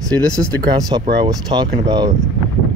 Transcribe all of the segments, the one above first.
See, this is the grasshopper I was talking about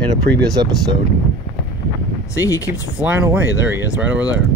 in a previous episode. See, he keeps flying away. There he is, right over there.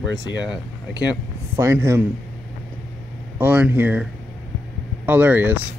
Where's he at? I can't find him on here. Oh, there he is.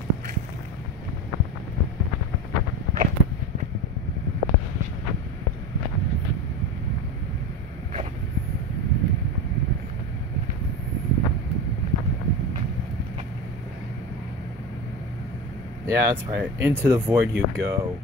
Yeah, that's right. Into the void you go.